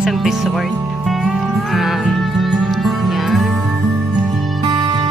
isang resort. Um, yan.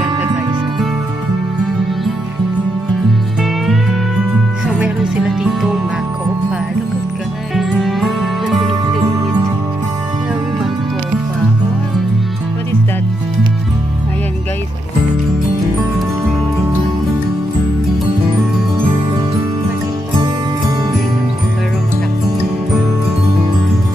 Ganda guys. So, sila dito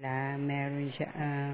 La, meron siyang uh,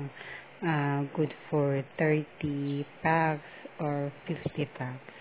ah, ah, good for 30 packs or 50 packs.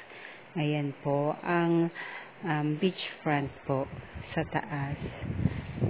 Ayan po. Ang um, beachfront po sa taas.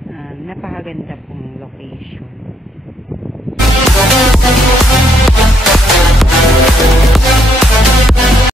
Um, napakaganda pong location.